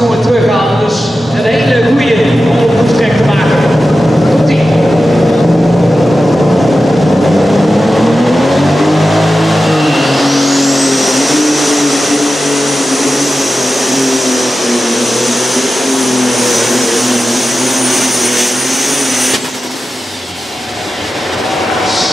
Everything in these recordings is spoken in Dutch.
nooit terughalen. Dus een hele goede om op goed trek te maken. Komt-ie.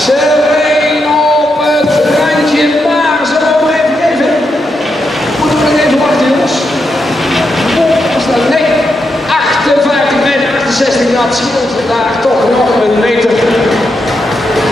Sereen op het randje, maar ze mogen even geven. Moeten we nog even wachten, jongens? Was dat nee? 58 meter, 68 graden scheelt daar toch nog een meter.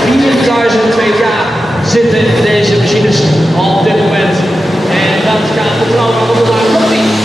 4000 pk zitten deze machines op dit moment. En dat gaat de vrouw van de. Komt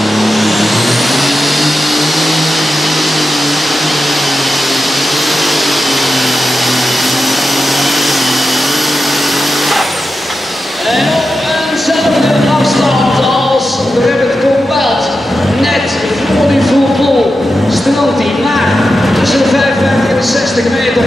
60 meter.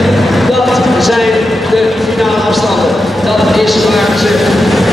Dat zijn de finale afstanden. Dat is waar ze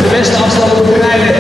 de beste afstanden moeten rijden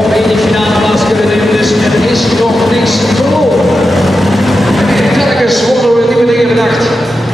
om in die finale plaats te kunnen nemen. Dus er is nog niks verloren. Telkens worden er nieuwe dingen bedacht.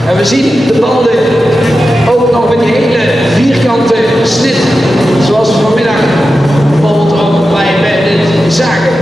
En we zien de banden ook nog met die hele vierkante snit. Zoals we vanmiddag bijvoorbeeld ook bij Bandit zagen.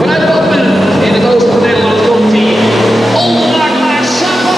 Vanuit Badmen in het oosten van Nederland komt die onmaakbaar Sapo.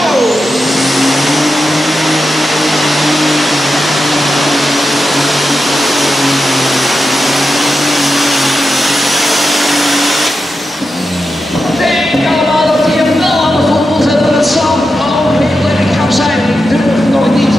Ik denk allemaal dat hij hem wel aan de voetbal zet, maar het zal ook heel erg gaan zijn. Ik durf nog niet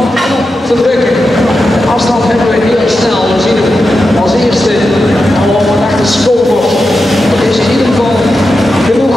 op de knop te drukken. De afstand hebben we heel snel. We zien hem als eerste al op een achter scorebord. Dat is in ieder geval genoeg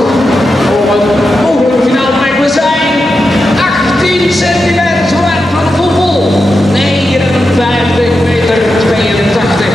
voor een mogelijke finale. Maar we zijn 18 centimeter zwaar van de voetbal. 59 meter 82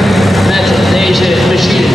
met deze machine.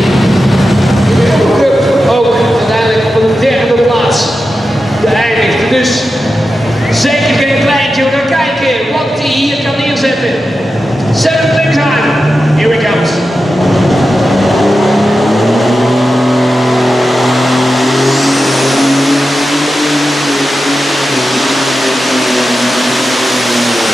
Cup ook uiteindelijk op een derde plaats geëindigd. Dus zeker geen kleintje. We gaan kijken wat hij hier kan neerzetten. Zet hem links aan. Here he comes.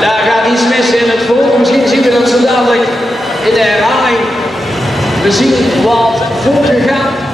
Daar gaat iets mis in het volk. Misschien zien we dat zo dadelijk in de herhaling. We zien wat voorgegaan.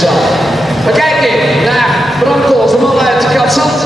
We kijken naar Branko, de man uit Katzand,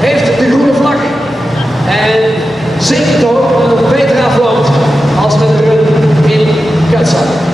heeft de groene vlag en zeker toch dat het beter afloopt als met de run in Katzand.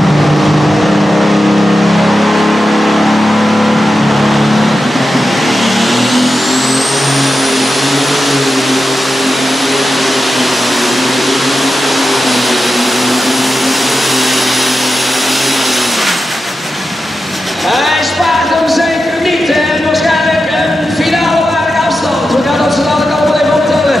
Hij spaart hem zeker niet en waarschijnlijk een finale waardige afstand. We gaan dat zo dadelijk allemaal even optellen.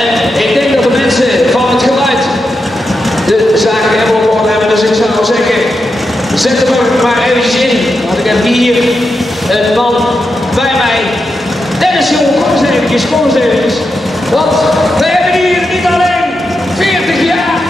En ik denk dat de mensen van het geluid de zaken hebben gehoord hebben. Dus ik zou zeggen, zet hem maar eventjes in. Want ik heb hier een man bij mij. Dennis jongen, kom eens eventjes, kom eens eventjes. Want we hebben hier niet alleen 40 jaar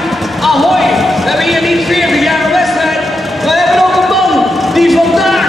Ahoy. We hebben hier niet 40 jaar wedstrijd. We hebben ook een man die vandaag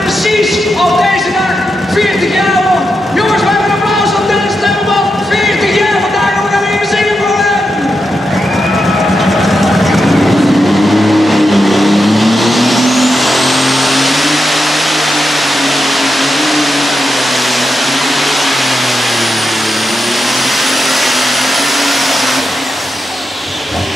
precies op deze dag 40 jaar wordt.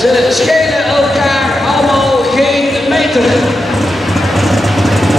ze schelen elkaar allemaal geen meter.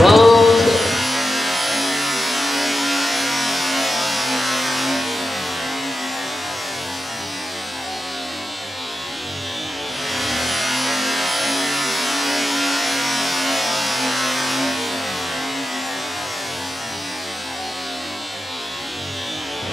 Want...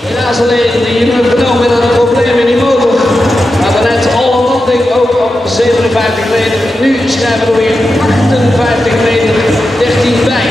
Helaas alleen de jongeren vernomen met dat probleem in die motor ook op 57 meter. Nu schrijven we weer 58 meter 13 bij.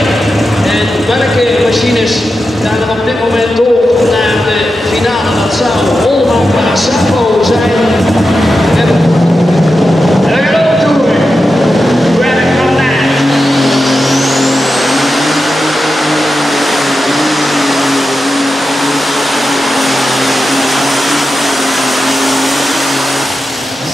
En welke machines gaan er op dit moment door naar de finale? Dat zou naar Sapo zijn.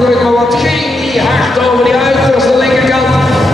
maar wat ging die hard over die de linkerkant.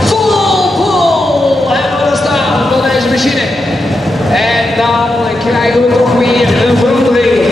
Vol, vol! Hebben we staan van deze machine. En dan krijgen we toch weer een verandering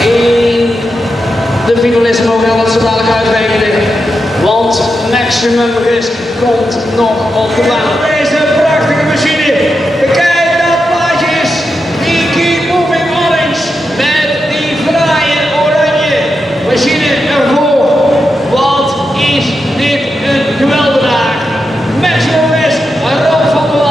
in de finalisten. Mogen we dat ze dadelijk uitrekenen. Want maximum risk komt nog op de baan.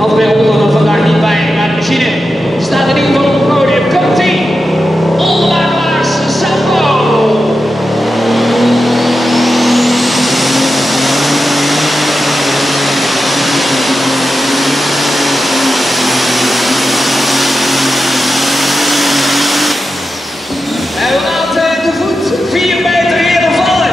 Albert onder er vandaag niet bij, maar de machine staat er niet op.